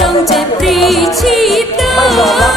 จงเจ็บปรีชีพได้รัก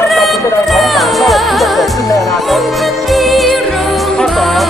ราชมุ่งพักดีโรงบาท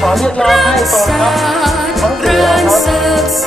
ขอเรียกร้องให้ตรงศารับสตร์รานเสิร์ฟใส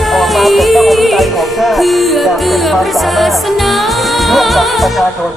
เพื่อเกือประศาสนา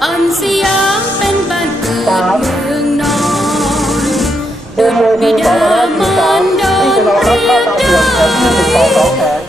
อันสยามเป็นบ้านเกิดเมืองนอนเดินเวทีสองร้อยสี่สามที่จะรองรับมาตราเสื่อมของที่ติดต่อสองแสนยามถ้า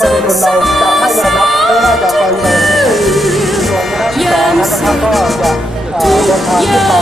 ประชาชนเราจะไม่ยอมรับไม่ว่าจะไปในส่วนนะครับสองนะครับก็จะเอ่อเดินทางขึ้นไป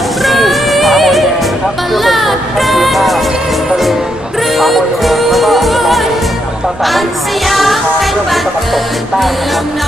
ที่ผาโมยแดงนะครับเพื่อเป็นจุดคัดกรองบริเวณผาโมยแดงแล้วก็ต่างๆอันสยามเป็นบ้านเกิดเมืองนอ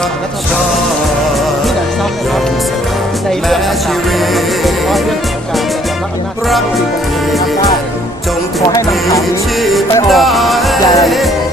รัฐสภาที่ดันซ้ำนะครับในเรื่องต่างๆนะครับโดยเฉพาะเรื่องของการรับอำนาจรับผิดชอบได้จงขอให้นำข่าวนี้ไปออกอย่า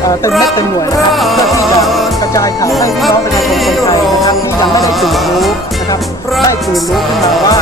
เอ่เต็มเม็ดเต็มหน่วยนะครับเพื่อที่จะกระจายข่าวให้พี่น้องประชาชนคนไทยนะครับที่ยังไม่ได้ตื่นรู้นะครับได้ตื่นรู้ขึ้นมาว่า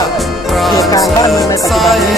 เหตุการณ์บ้านเมืองในปัจจุบันนี้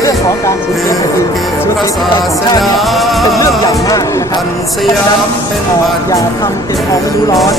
เรื่องของการสูญเสียแผ่นดินสูญเสียที่ไปของชาติเนี่ยเป็นเรื่องใหญ่มากนะครับเพราะฉะนั้นอย่าทำเป็นเอาไม่รู้ร้อน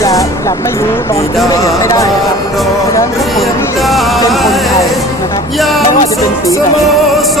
อย่าหลับไม่รู้นอนรู้ไม่เห็นไม่ได้นะครับเพราะฉะนั้นทุกคนที่เป็นคนไทยนะครับไม่ว่าจะเป็นสีไหนส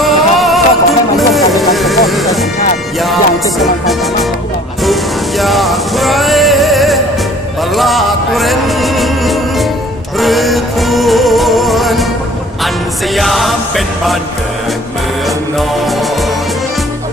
ก็ขอให้มาร่วมกันในการปกป้องประเทศชาติอย่างเป็นกำลังใจของเราพวกเราทุกอยากไรประหลาดเร้นหรือควรอันสยามเป็นบ้านเกิดเมืองนอ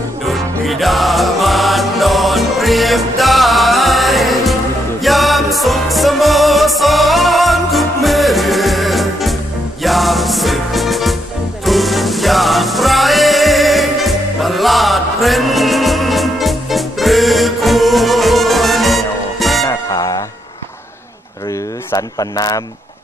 นดุจบิดามารดอนเรียบ หรือสันปันน้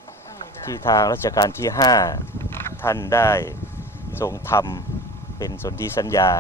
ำที่ทางรัชกาลที่ 5 ท่านได้ทรงทำเป็นสนธิสัญญา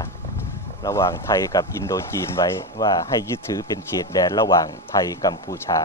ระหว่างไทยกับอินโดจีนไว้ว่าให้ยึดถือเป็นเขตแดนระหว่างไทยกัมพูชา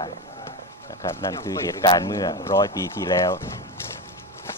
นะครับนั่นคือเหตุการณ์เมื่อร้อยปีที่แล้ว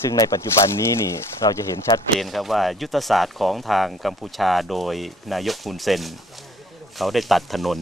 ซึ่งในปัจจุบันนี้นี่เราจะเห็นชัดเจนครับว่ายุทธศาสตร์ของทางกัมพูชาโดยนายกฮุนเซน เขาได้ตัดถนน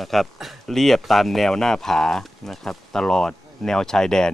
นะครับ เรียบตามแนวหน้าผานะครับ ตลอดแนวชายแดน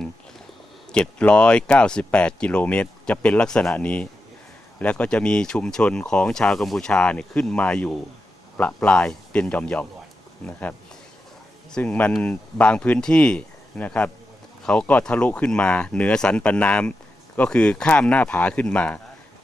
798 กิโลเมตร จะเป็นลักษณะนี้ แล้วก็จะมีชุมชนของชาวกัมพูชาเนี่ยขึ้นมาอยู่ประปรายเป็นหย่อมๆนะครับ ซึ่งมันบางพื้นที่นะครับเขาก็ทะลุขึ้นมาเหนือสันปันน้ำก็คือข้ามหน้าผาขึ้นมา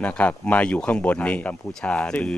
นะครับมาอยู่ข้างบนนี้กัมพูชาหรือ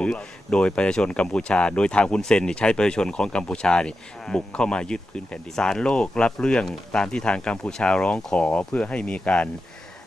โดยประชาชนกัมพูชา โดยทางคุณเซนนี่ใช้ประชาชนของกัมพูชานี่บุกเข้ามายึดพื้นแผ่นดินศาลโลกรับเรื่องตามที่ทางกัมพูชาร้องขอเพื่อให้มีการ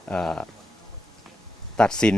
เอ่อตัดสิน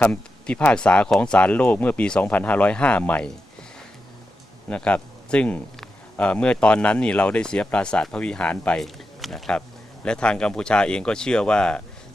คำพิพากษาของศาลโลกเมื่อปี 2505 ใหม่นะครับซึ่งเอ่อเมื่อตอนนั้นนี่เราได้เสียปราสาทพระวิหารไปนะครับและทางกัมพูชาเองก็เชื่อว่า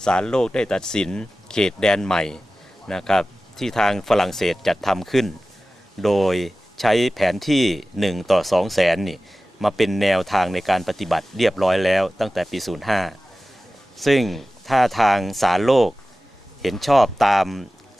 ศาลโลกได้ตัดสิน เขตแดนใหม่นะครับที่ทางฝรั่งเศสจัดทำขึ้น โดยใช้แผนที่ 1 ต่อ 2 แสนนี่มาเป็นแนวทางในการปฏิบัติเรียบร้อยแล้วตั้งแต่ปี 05 ซึ่งถ้าทางศาลโลกเห็นชอบตาม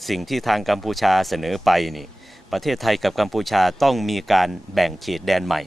สิ่งที่ทางกัมพูชาเสนอไปนี่ประเทศไทยกับกัมพูชาต้องมีการแบ่งเขตแดนใหม่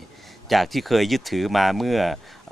จากที่เคยยึดถือมาเมื่อ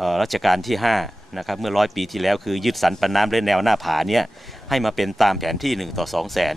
ออรัชกาลที่ 5 นะครับเมื่อร้อยปีที่แล้วคือยึดสันปันน้ำและแนวหน้าผาเนี่ยให้มาเป็นตามแผนที่ 1 ต่อ2แสน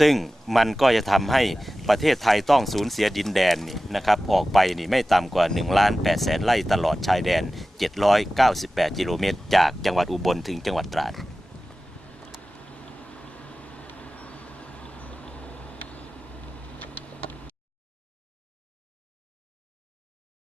ซึ่งมันก็จะทำให้ประเทศไทยต้องสูญเสียดินแดนนี่นะครับออกไปนี่ไม่ต่ำกว่า1ล้าน8แสนไร่ตลอดชายแดน 798 กิโลเมตร จากจังหวัดอุบลถึงจังหวัดตราด